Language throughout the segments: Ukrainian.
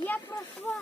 я пройшла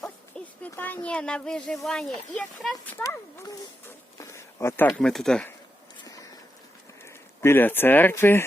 ось іспитання на виживання. І якраз так були. Отак ми тут біля церкви.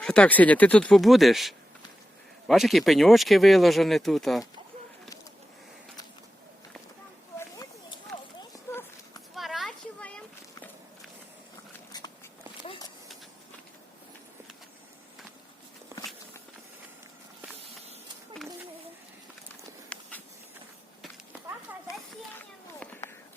Що так, Сеня, ти тут побудеш? Бачиш, які пеньочки виложені тут.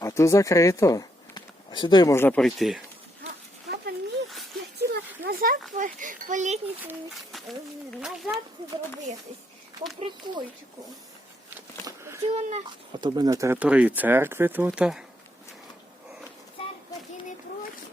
А тут закрито. А сюди можна прийти. Папа, ні, я хотіла назад по, по літниці назад зробитись. По прикольчику. Хотіла на... А то ми на території церкви тут. Церква ти не прочі.